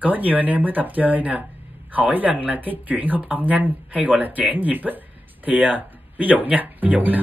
có nhiều anh em mới tập chơi nè. Hỏi rằng là cái chuyển hợp âm nhanh hay gọi là trẻ nhịp ấy, thì à, ví dụ nha ví dụ nè.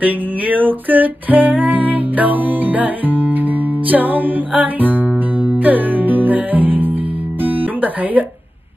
Tình yêu cứ thế đông đầy trong anh từng ngày. Chúng ta thấy á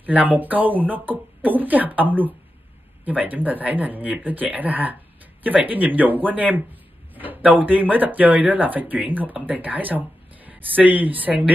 là một câu nó có bốn cái hợp âm luôn. Như vậy chúng ta thấy là nhịp nó trẻ ra ha. Như vậy cái nhiệm vụ của anh em đầu tiên mới tập chơi đó là phải chuyển hợp âm tay cái xong. C sang D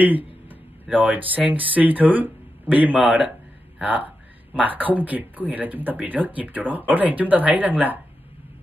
rồi sang si thứ BM đó. đó. Mà không kịp, có nghĩa là chúng ta bị rớt nhịp chỗ đó. Rõ ràng chúng ta thấy rằng là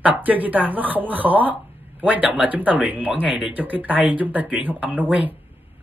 tập chơi guitar nó không có khó. Quan trọng là chúng ta luyện mỗi ngày để cho cái tay chúng ta chuyển hợp âm nó quen.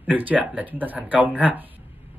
Được chưa ạ? Là chúng ta thành công ha.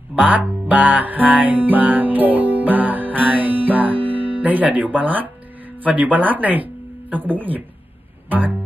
Bát ba, hai, ba, một, ba, hai, ba. Đây là điệu ballad. Và điệu ballad này, nó có bốn nhịp. Bát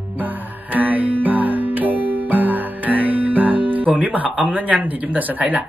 còn nếu mà học âm nó nhanh thì chúng ta sẽ thấy là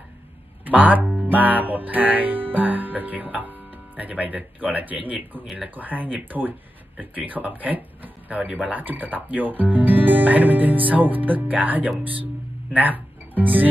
bát ba một hai ba. Rồi chuyển học âm. À, như vậy được gọi là trẻ nhịp có nghĩa là có hai nhịp thôi. Rồi chuyển hợp âm khác. Rồi điều ba lá chúng ta tập vô. Bài nó mang tên sâu tất cả giọng nam G.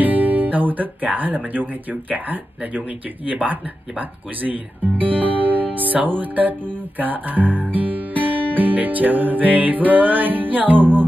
Đâu tất cả là mình vô ngay chữ cả là vô ngay chữ dây bass nè dây bass của G nè. Sau tất cả mình để trở về với nhau.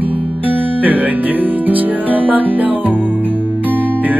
Tựa như chưa bắt đầu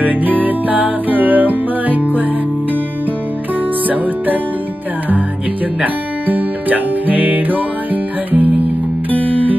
người như ta vừa mới quen. Sau tất cả nhịp chân em chẳng hề đổi thay.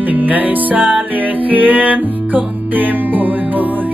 Từng ngày xa lìa khiến con tim bồi hồi,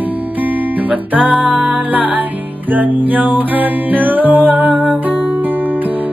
và ta lại gần nhau hơn nữa.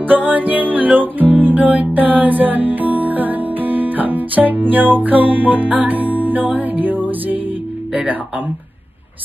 Có những lúc đôi ta dần hơn thầm trách nhau không một ai nói điều gì. Đây là học ấm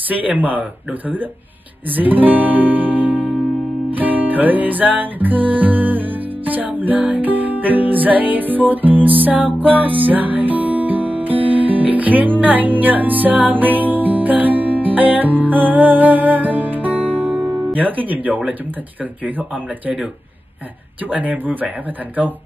cm đồ thứ đó. Gì thời gian cứ chậm lại từng giây phút sao quá dài. Để khiến anh nhận ra mình cần em hơn. Nhớ cái nhiệm vụ là chúng ta chỉ cần chuyển hợp âm là chơi được. À, chúc anh em vui vẻ và thành công.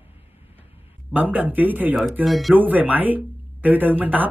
Bấm đăng ký theo dõi kênh lưu về máy. Từ từ mình tập.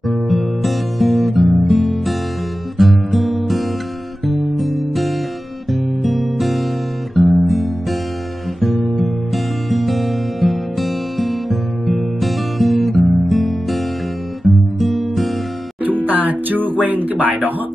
Chưa quen cái bài đó,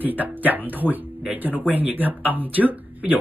thì tập chậm thôi, để cho nó quen những cái hợp âm trước. Ví dụ,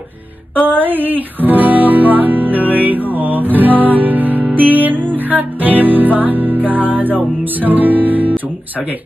ơi hò khoan người hò khoan tiếng hát em vang cả dòng sông. Xuống 6 giây.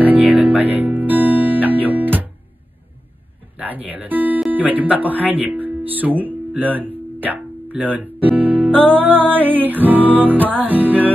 Đã nhẹ lên 3 giây. Đập vô. Đã nhẹ lên. Như vậy chúng ta có hai nhịp. Xuống, lên, đập, lên. Ơi hò khoan người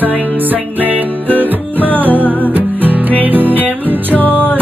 xanh xanh lên ước mơ. Thuyền em trôi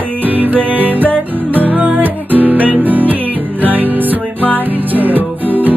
về bên mới, bên nhìn lành xuôi mái chèo vui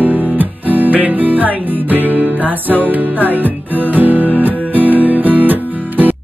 bên thanh bình ta sống thành thơi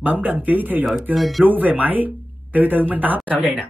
bấm đăng ký theo dõi kênh lưu về máy. Từ từ minh tập. Sao vậy nè?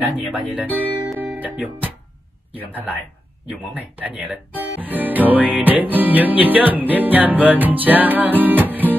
Đá nhẹ ba dây lên? Chặt vô. Dừng âm thanh lại? Dùng ngón này, đã nhẹ lên. Thôi đếm những nhịp chân đếm nhanh vần trang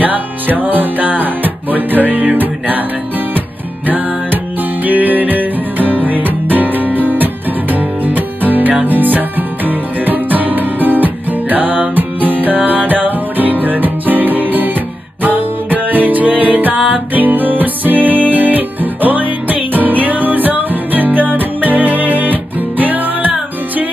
nhắc cho ta một thời yêu nàng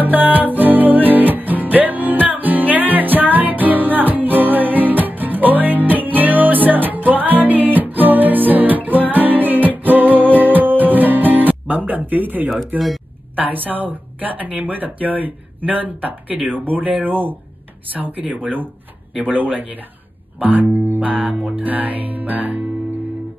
cho ta vui. Đêm nằm nghe trái tim ngậm ngùi. Ôi tình yêu sợ quá đi thôi sợ quá đi thôi. Bấm đăng ký theo dõi kênh. Tại sao các anh em mới tập chơi nên tập cái điệu bolero sau cái điệu blue? Điệu blue là gì nè? Bát ba một hai ba.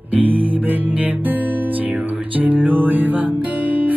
Đi bên em chiều trên lối vắng.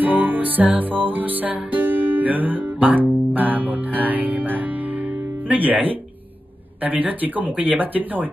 Phố xa phố xa ngỡ bát ba một hai ba nó dễ, tại vì nó chỉ có một cái dây bắt chính thôi,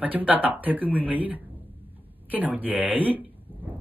và chúng ta tập theo cái nguyên lý này cái nào dễ,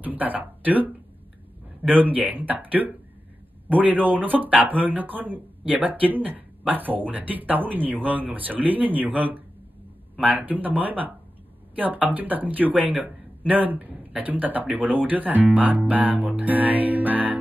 chúng ta tập trước. Đơn giản tập trước. Bolero nó phức tạp hơn, nó có dây bắt chính nè, bát phụ nè, tiết tấu nó nhiều hơn, và xử lý nó nhiều hơn. Mà chúng ta mới mà, cái hợp âm chúng ta cũng chưa quen được, nên là chúng ta tập điều blue trước ha. Bát ba một hai ba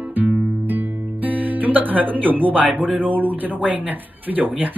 chúng ta có thể ứng dụng mua bài bolero luôn cho nó quen nè. Ví dụ nha.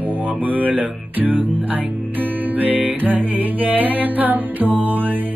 Mùa mưa lần trước anh về đây ghé thăm tôi.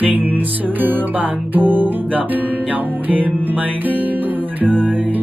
Tình xưa bạn cũ gặp nhau đêm mấy mưa rơi.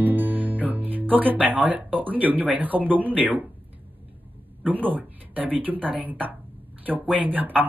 Rồi, có các bạn hỏi là ứng dụng như vậy nó không đúng điệu. Đúng rồi, tại vì chúng ta đang tập cho quen cái hợp âm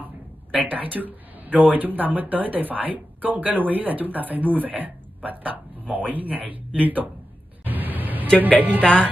tay trái trước. Rồi chúng ta mới tới tay phải. Có một cái lưu ý là chúng ta phải vui vẻ và tập mỗi ngày liên tục. Chân để guitar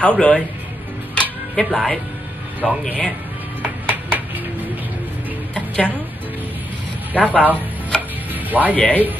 tháo rời. Khép lại. Gọn nhẹ. Chắc chắn. Đáp vào. Quá dễ.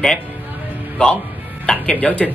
Đẹp. Gọn. Tặng kèm giáo trình.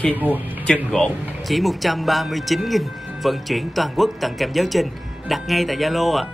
Khi mua chân gỗ. Chỉ 139 nghìn vận chuyển toàn quốc tặng kèm giáo trình. Đặt ngay tại Zalo ạ. À.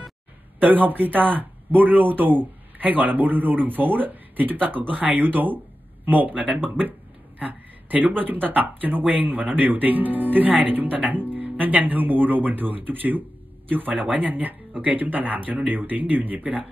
tự học guitar bolero tù, hay gọi là bolero đường phố đó, thì chúng ta cần có hai yếu tố. Một là đánh bằng bích, ha. Thì lúc đó chúng ta tập cho nó quen và nó đều tiếng. Thứ hai là chúng ta đánh, nó nhanh hơn bolero bình thường chút xíu, chứ không phải là quá nhanh nha. Ok, chúng ta làm cho nó đều tiếng, đều nhịp cái đã.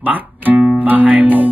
Bát ba, hai, một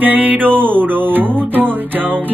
cây đô đô tôi trồng.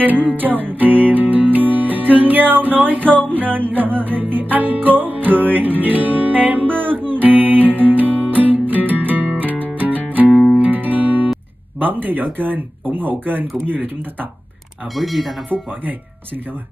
Kính trong tim. Thương nhau nói không nên lời anh cố cười nhìn em bước đi. Bấm theo dõi kênh ủng hộ kênh cũng như là chúng ta tập à, với guitar 5 phút mỗi ngày. Xin cảm ơn.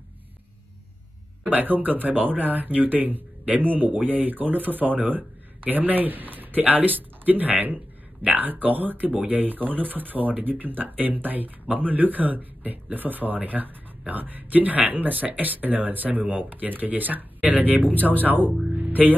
Các bạn không cần phải bỏ ra nhiều tiền để mua một bộ dây có lớp phosphor pho nữa. Ngày hôm nay thì Alice chính hãng đã có cái bộ dây, có lớp phosphor để giúp chúng ta êm tay, bấm nó lướt hơn này lớp phosphor này ha. Đó, chính hãng là size SL size 11 dành cho dây sắt. Đây là dây 466 thì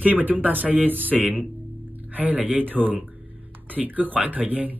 khi mà chúng ta xay dây xịn hay là dây thường, thì cứ khoảng thời gian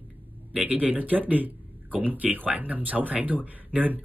để cái dây nó chết đi, cũng chỉ khoảng 5-6 tháng thôi. Nên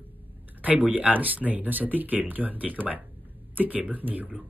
thay bộ dây Alice này nó sẽ tiết kiệm cho anh chị các bạn. Tiết kiệm rất nhiều luôn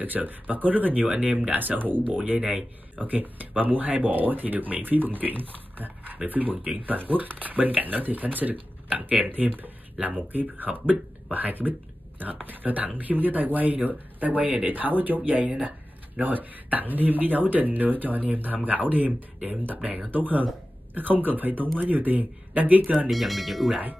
thực sự. Và có rất là nhiều anh em đã sở hữu bộ dây này. Ok. Và mua hai bộ thì được miễn phí vận chuyển. À, miễn phí vận chuyển toàn quốc. Bên cạnh đó thì khánh sẽ được tặng kèm thêm là một cái hộp bích và hai cái bích. Đó. rồi tặng thêm cái tay quay nữa. Tay quay này để tháo cái chốt dây nữa nè. Rồi, tặng thêm cái giáo trình nữa cho anh em tham khảo thêm để em tập đàn nó tốt hơn. Nó không cần phải tốn quá nhiều tiền. Đăng ký kênh để nhận được những ưu đãi.